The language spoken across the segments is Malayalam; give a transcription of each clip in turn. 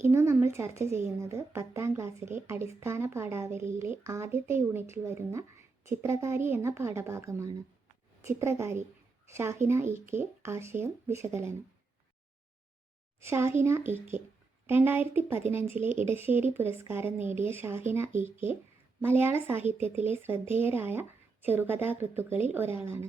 ഇന്ന് നമ്മൾ ചർച്ച ചെയ്യുന്നത് പത്താം ക്ലാസ്സിലെ അടിസ്ഥാന പാഠാവലിയിലെ ആദ്യത്തെ യൂണിറ്റിൽ വരുന്ന ചിത്രകാരി എന്ന പാഠഭാഗമാണ്. ചിത്രകാരി ഷാഹിന ഇ കെ ആശയം വിശകലനം. ഷാഹിന ഇ കെ രണ്ടായിരത്തി പതിനഞ്ചിലെ ഇടശ്ശേരി പുരസ്കാരം നേടിയ ഷാഹിന ഇ കെ മലയാള സാഹിത്യത്തിലെ ശ്രദ്ധേയരായ ചെറുകഥാകൃത്തുക്കളിൽ ഒരാളാണ്.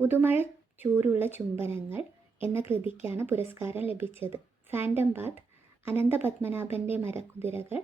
പുതുമഴ ചൂരുള്ള ചുംബനങ്ങൾ എന്ന കൃതിക്കാണ് പുരസ്കാരം ലഭിച്ചത്. ഫാൻഡം ബാത്ത് അനന്തപത്മനാഭന്റെ മരക്കുതിരകൾ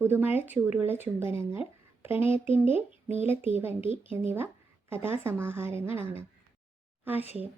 പുതുമഴ ചൂരുള്ള ചുംബനങ്ങൾ പ്രണയത്തിന്റെ നീലത്തീവണ്ടി എന്നിവ കഥാസമാഹാരങ്ങളാണ്. ആശയം.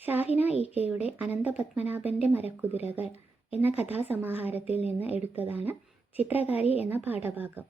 ഷാഹിന ഇ കെയുടെ അനന്തപത്മനാഭന്റെ മരക്കുതിരകൾ എന്ന കഥാസമാഹാരത്തിൽ നിന്ന് എടുത്തതാണ് ചിത്രകാരി എന്ന പാഠഭാഗം.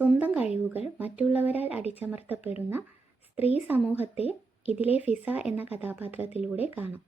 സ്വന്തം കഴിവുകൾ മറ്റുള്ളവരാൽ അടിച്ചമർത്തപ്പെടുന്ന സ്ത്രീ സമൂഹത്തെ ഇതിലെ ഫിസ എന്ന കഥാപാത്രത്തിലൂടെ കാണാം.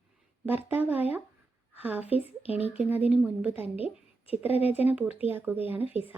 ഭർത്താവായ ഹാഫിസ് എണീക്കുന്നതിന് മുൻപ് തന്റെ ചിത്രരചന പൂർത്തിയാക്കുകയാണ് ഫിസ.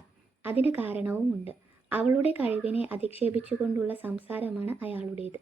അതിന് കാരണവുമുണ്ട്. അവളുടെ കഴിവിനെ അധിക്ഷേപിച്ചുകൊണ്ടുള്ള സംസാരമാണ് അയാളുടേത്.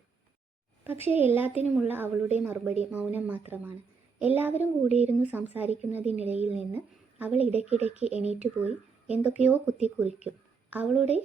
പക്ഷേ എല്ലാത്തിനുമുള്ള അവളുടെ മറുപടി മൗനം മാത്രമാണ്. എല്ലാവരും കൂടിയിരുന്ന് സംസാരിക്കുന്നതിനിടയിൽ നിന്ന് അവൾ ഇടയ്ക്കിടയ്ക്ക് എണീറ്റുപോയി എന്തൊക്കെയോ കുത്തിക്കുറിക്കും. അവളുടെ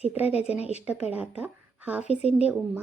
ചിത്രരചന ഇഷ്ടപ്പെടാത്ത ഹാഫിസിന്റെ ഉമ്മ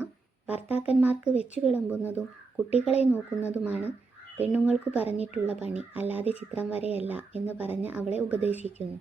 ഭർത്താക്കന്മാർക്ക് വെച്ചു വിളമ്പുന്നതും കുട്ടികളെ നോക്കുന്നതുമാണ് പെണ്ണുങ്ങൾക്ക് പറഞ്ഞിട്ടുള്ള പണി അല്ലാതെ ചിത്രം വരയല്ല എന്ന് പറഞ്ഞ് അവളെ ഉപദേശിക്കുന്നു.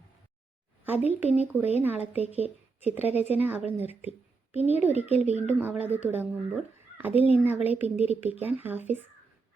അതിൽ പിന്നെ കുറേ നാളത്തേക്ക് ചിത്രരചന അവൾ നിർത്തി. പിന്നീട് ഒരിക്കൽ വീണ്ടും അവൾ അത് തുടങ്ങുമ്പോൾ അതിൽ നിന്ന് അവളെ പിന്തിരിപ്പിക്കാൻ ഹാഫിസ്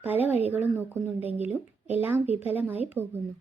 പല വഴികളും നോക്കുന്നുണ്ടെങ്കിലും എല്ലാം വിഫലമായി പോകുന്നു.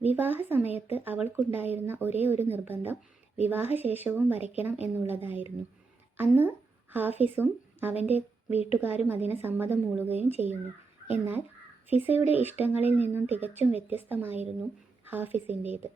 വിവാഹ സമയത്ത് അവൾക്കുണ്ടായിരുന്ന ഒരേ ഒരു നിർബന്ധം വിവാഹശേഷവും വരയ്ക്കണം എന്നുള്ളതായിരുന്നു. അന്ന് ഹാഫിസും അവന്റെ വീട്ടുകാരും അതിന് സമ്മതം മൂളുകയും ചെയ്യുന്നു. എന്നാൽ ഫിസയുടെ ഇഷ്ടങ്ങളിൽ നിന്നും തികച്ചും വ്യത്യസ്തമായിരുന്നു ഹാഫിസിന്റേത്.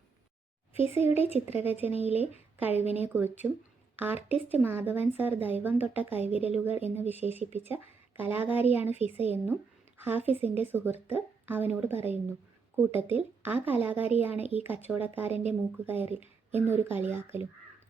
ഫിസയുടെ ചിത്രരചനയിലെ കഴിവിനെക്കുറിച്ചും ആർട്ടിസ്റ്റ് മാധവൻ സാർ ദൈവം തൊട്ട കൈവിരലുകൾ എന്ന് വിശേഷിപ്പിച്ച കലാകാരിയാണ് ഫിസ എന്നും ഹാഫിസിന്റെ സുഹൃത്ത് അവനോട് പറയുന്നു. കൂട്ടത്തിൽ ആ കലാകാരിയാണ് ഈ കച്ചവടക്കാരന്റെ മൂക്കുകയറിൽ എന്നൊരു കളിയാക്കലും.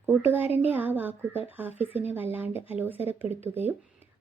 കൂട്ടുകാരന്റെ ആ വാക്കുകൾ ഹാഫിസിനെ വല്ലാണ്ട് അലോസരപ്പെടുത്തുകയും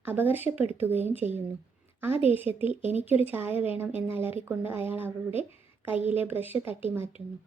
അപകർഷപ്പെടുത്തുകയും ചെയ്യുന്നു. ആ ദേഷ്യത്തിൽ എനിക്കൊരു ചായ വേണം എന്നലറിക്കൊണ്ട് അയാൾ അവളുടെ കയ്യിലെ ബ്രഷ് തട്ടി മാറ്റുന്നു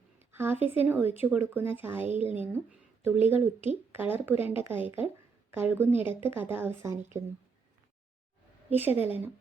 ഹാഫിസിന് ഒഴിച്ചു കൊടുക്കുന്ന ചായയിൽ നിന്നും തുള്ളികൾ ഉറ്റി കളർ പുരണ്ട കൈകൾ കഴുകുന്നിടത്ത് കഥ അവസാനിക്കുന്നു. വിശകലനം.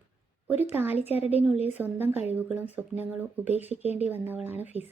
ഒരു താലിച്ചരടിനുള്ളിൽ സ്വന്തം കഴിവുകളും സ്വപ്നങ്ങളും ഉപേക്ഷിക്കേണ്ടി വന്നവളാണ് ഫിസ.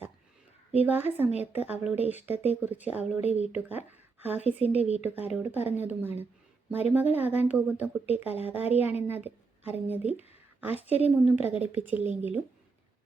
വിവാഹ സമയത്ത് അവളുടെ ഇഷ്ടത്തെക്കുറിച്ച് അവളുടെ വീട്ടുകാർ ഹാഫിസിന്റെ വീട്ടുകാരോട് പറഞ്ഞതുമാണ്. മരുമകളാകാൻ പോകുന്ന കുട്ടി കലാകാരിയാണെന്നത് അറിഞ്ഞതിൽ ആശ്ചര്യമൊന്നും പ്രകടിപ്പിച്ചില്ലെങ്കിലും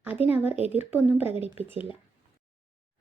അതിനവർ എതിർപ്പൊന്നും പ്രകടിപ്പിച്ചില്ല.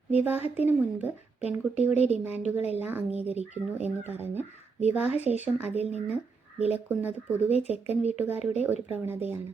വിവാഹത്തിന് മുൻപ് പെൺകുട്ടിയുടെ ഡിമാൻഡുകളെല്ലാം അംഗീകരിക്കുന്നു എന്ന് പറഞ്ഞ് വിവാഹശേഷം അതിൽ നിന്ന് വിലക്കുന്നത് പൊതുവെ ചെക്കൻ വീട്ടുകാരുടെ ഒരു പ്രവണതയാണ്.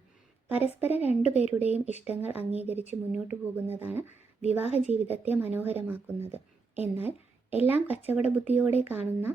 പരസ്പരം രണ്ടുപേരുടെയും ഇഷ്ടങ്ങൾ അംഗീകരിച്ച് മുന്നോട്ടു പോകുന്നതാണ് വിവാഹ ജീവിതത്തെ മനോഹരമാക്കുന്നത്. എന്നാൽ എല്ലാം കച്ചവട ബുദ്ധിയോടെ കാണുന്ന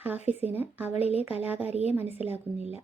ഹാഫിസിന് അവളിലെ കലാകാരിയെ മനസ്സിലാകുന്നില്ല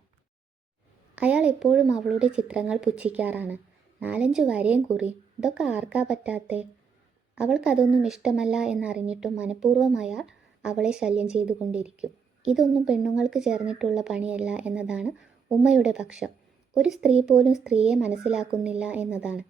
അയാൾ എപ്പോഴും അവളുടെ ചിത്രങ്ങൾ പുച്ഛിക്കാറാണ്. നാലഞ്ച് വരയും കുറി. ഇതൊക്കെ ആർക്കാ പറ്റാത്തേ? അവൾക്കതൊന്നും ഇഷ്ടമല്ല എന്നറിഞ്ഞിട്ടും മനഃപൂർവം അയാൾ അവളെ ശല്യം ചെയ്തുകൊണ്ടിരിക്കും. ഇതൊന്നും പെണ്ണുങ്ങൾക്ക് ചേർന്നിട്ടുള്ള പണിയല്ല എന്നതാണ് ഉമ്മയുടെ പക്ഷം. ഒരു സ്ത്രീ പോലും സ്ത്രീയെ മനസ്സിലാക്കുന്നില്ല എന്നതാണ്.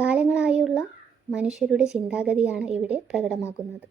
കാലങ്ങളായുള്ള മനുഷ്യരുടെ ചിന്താഗതിയാണ് ഇവിടെ പ്രകടമാക്കുന്നത്.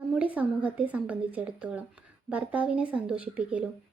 നമ്മുടെ സമൂഹത്തെ സംബന്ധിച്ചിടത്തോളം ഭർത്താവിനെ സന്തോഷിപ്പിക്കലും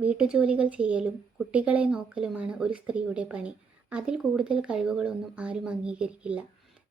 വീട്ടുജോലികൾ ചെയ്യലും കുട്ടികളെ നോക്കലുമാണ് ഒരു സ്ത്രീയുടെ പണി. അതിൽ കൂടുതൽ കഴിവുകളൊന്നും ആരും അംഗീകരിക്കില്ല.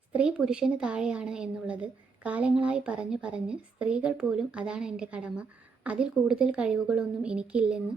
സ്ത്രീ പുരുഷന് താഴെയാണ് എന്നുള്ളത് കാലങ്ങളായി പറഞ്ഞു പറഞ്ഞ് സ്ത്രീകൾ പോലും അതാണ് എന്റെ കടമ. അതിൽ കൂടുതൽ കഴിവുകളൊന്നും എനിക്കില്ലെന്ന്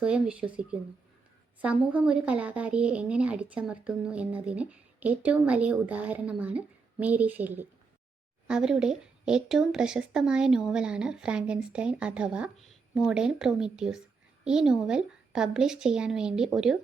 സ്വയം വിശ്വസിക്കുന്നു. സമൂഹം ഒരു കലാകാരിയെ എങ്ങനെ അടിച്ചമർത്തുന്നു എന്നതിന് ഏറ്റവും വലിയ ഉദാഹരണമാണ് മേരി ഷെല്ലി. അവരുടെ ഏറ്റവും പ്രശസ്തമായ നോവലാണ് ഫ്രാങ്കൻസ്റ്റൈൻ അഥവാ മോഡേൺ പ്രൊമിറ്റ്യൂസ്. ഈ നോവൽ പബ്ലിഷ് ചെയ്യാൻ വേണ്ടി ഒരു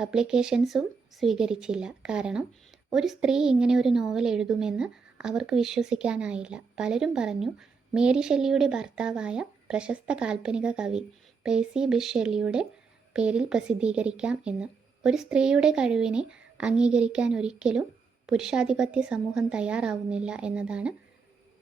പബ്ലിക്കേഷൻസും സ്വീകരിച്ചില്ല. കാരണം ഒരു സ്ത്രീ ഇങ്ങനെ ഒരു നോവൽ എഴുതുമെന്ന് അവർക്ക് വിശ്വസിക്കാനായില്ല. പലരും പറഞ്ഞു മേരി ഷെല്ലിയുടെ ഭർത്താവായ പ്രശസ്ത കാൽപ്പനിക കവി പേസി ബിഷ് ഷെല്ലിയുടെ പേരിൽ പ്രസിദ്ധീകരിക്കാം എന്ന്. ഒരു സ്ത്രീയുടെ കഴിവിനെ അംഗീകരിക്കാൻ ഒരിക്കലും പുരുഷാധിപത്യ സമൂഹം തയ്യാറാവുന്നില്ല എന്നതാണ്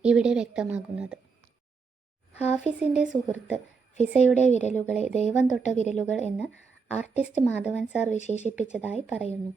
ഇവിടെ വ്യക്തമാകുന്നത്. ഹാഫിസിന്റെ സുഹൃത്ത് ഫിസയുടെ വിരലുകളെ ദൈവം തൊട്ട വിരലുകൾ എന്ന് ആർട്ടിസ്റ്റ് മാധവൻ സാർ വിശേഷിപ്പിച്ചതായി പറയുന്നു.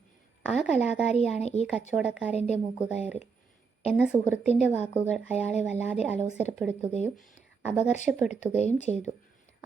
ആ കലാകാരിയാണ് ഈ കച്ചവടക്കാരന്റെ മൂക്കുകയറിൽ. എന്ന സുഹൃത്തിന്റെ വാക്കുകൾ അയാളെ വല്ലാതെ അലോസരപ്പെടുത്തുകയും അപകർഷപ്പെടുത്തുകയും ചെയ്തു.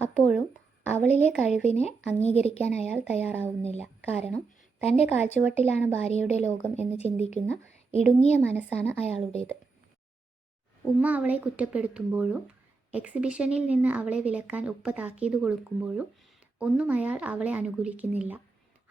അപ്പോഴും അവളിലെ കഴിവിനെ അംഗീകരിക്കാൻ അയാൾ തയ്യാറാവുന്നില്ല. കാരണം തന്റെ കാൽച്ചുവട്ടിലാണ് ഭാര്യയുടെ ലോകം എന്ന് ചിന്തിക്കുന്ന ഇടുങ്ങിയ മനസ്സാണ് അയാളുടേത്. ഉമ്മ അവളെ കുറ്റപ്പെടുത്തുമ്പോഴും എക്സിബിഷനിൽ നിന്ന് അവളെ വിലക്കാൻ ഉപ്പ താക്കീത് കൊടുക്കുമ്പോഴും ഒന്നും അയാൾ അവളെ അനുകൂലിക്കുന്നില്ല.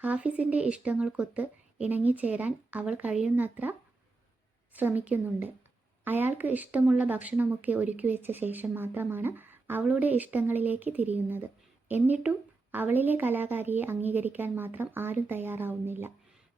ഹാഫിസിന്റെ ഇഷ്ടങ്ങൾക്കൊത്ത് ഇണങ്ങിച്ചേരാൻ അവൾ കഴിയുന്നത്ര ശ്രമിക്കുന്നുണ്ട്. അയാൾക്ക് ഇഷ്ടമുള്ള ഭക്ഷണമൊക്കെ ഒരുക്കി വെച്ച ശേഷം മാത്രമാണ് അവളുടെ ഇഷ്ടങ്ങളിലേക്ക് തിരിയുന്നത്. എന്നിട്ടും അവളിലെ കലാകാരിയെ അംഗീകരിക്കാൻ മാത്രം ആരും തയ്യാറാവുന്നില്ല.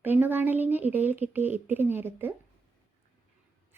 പെണ്ണുകാണലിന് ഇടയിൽ കിട്ടിയ ഇത്തിരി നേരത്ത്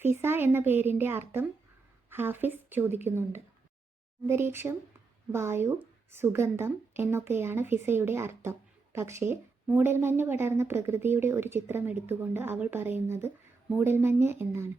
ഫിസ എന്ന പേരിന്റെ അർത്ഥം ഹാഫിസ് ചോദിക്കുന്നുണ്ട്. അന്തരീക്ഷം വായു സുഗന്ധം എന്നൊക്കെയാണ് ഫിസയുടെ അർത്ഥം. പക്ഷേ മൂടൽമഞ്ഞ് പടർന്ന പ്രകൃതിയുടെ ഒരു ചിത്രം എടുത്തുകൊണ്ട് അവൾ പറയുന്നത് മൂടൽമഞ്ഞ് എന്നാണ്.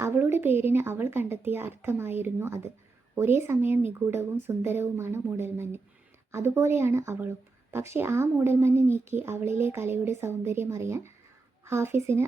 അവളുടെ പേരിന് അവൾ കണ്ടെത്തിയ അർത്ഥമായിരുന്നു അത്. ഒരേ സമയം നിഗൂഢവും സുന്ദരവുമാണ് മൂടൽമഞ്ഞ്. അതുപോലെയാണ് അവളും. പക്ഷേ ആ മൂടൽമഞ്ഞ് നീക്കി അവളിലെ കലയുടെ സൗന്ദര്യം അറിയാൻ ഹാഫിസിന്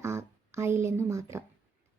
ആയില്ലെന്നു മാത്രം.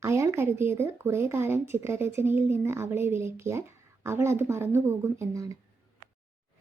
അയാൾ കരുതിയത് കുറേ കാലം ചിത്രരചനയിൽ നിന്ന് അവളെ വിലക്കിയാൽ അവൾ അത് മറന്നുപോകും എന്നാണ്.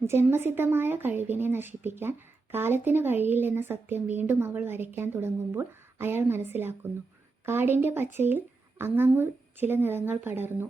ജന്മസിദ്ധമായ കഴിവിനെ നശിപ്പിക്കാൻ കാലത്തിന് കഴിയില്ലെന്ന സത്യം വീണ്ടും അവൾ വരയ്ക്കാൻ തുടങ്ങുമ്പോൾ അയാൾ മനസ്സിലാക്കുന്നു. കാടിന്റെ പച്ചയിൽ അങ്ങങ്ങു ചില നിറങ്ങൾ പടർന്നു.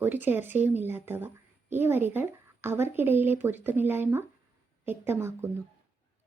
ഒരു ചേർച്ചയുമില്ലാത്തവ. ഈ വരികൾ അവർക്കിടയിലെ പൊരുത്തമില്ലായ്മ വ്യക്തമാക്കുന്നു.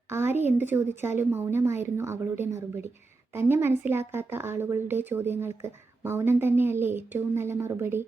ആര് എന്തു ചോദിച്ചാലും മൗനമായിരുന്നു അവളുടെ മറുപടി. തന്നെ മനസ്സിലാക്കാത്ത ആളുകളുടെ ചോദ്യങ്ങൾക്ക് മൗനം തന്നെയല്ലേ ഏറ്റവും നല്ല മറുപടി?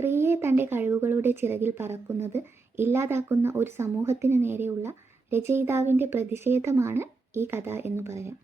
സ്ത്രീയെ തന്റെ കഴിവുകളുടെ ചിറകിൽ പറക്കുന്നത് ഇല്ലാതാക്കുന്ന ഒരു സമൂഹത്തിന് നേരെയുള്ള രചയിതാവിന്റെ പ്രതിഷേധമാണ് ഈ കഥ എന്ന് പറയാം.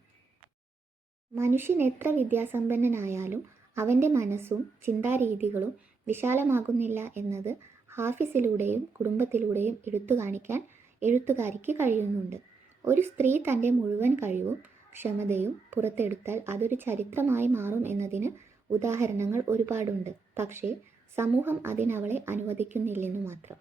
മനുഷ്യൻ എത്ര വിദ്യാസമ്പന്നനായാലും അവന്റെ മനസ്സും ചിന്താരീതികളും വിശാലമാകുന്നില്ല എന്നത് ഹാഫിസിലൂടെയും കുടുംബത്തിലൂടെയും എടുത്തു കാണിക്കാൻ എഴുത്തുകാരിക്ക് കഴിയുന്നുണ്ട്. ഒരു സ്ത്രീ തന്റെ മുഴുവൻ കഴിവും ക്ഷമതയും പുറത്തെടുത്താൽ അതൊരു ചരിത്രമായി മാറും എന്നതിന് ഉദാഹരണങ്ങൾ ഒരുപാടുണ്ട്. പക്ഷേ സമൂഹം അതിനവളെ അനുവദിക്കുന്നില്ലെന്നു മാത്രം.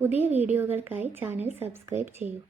പുതിയ വീഡിയോകൾക്കായി ചാനൽ സബ്സ്ക്രൈബ് ചെയ്യൂ.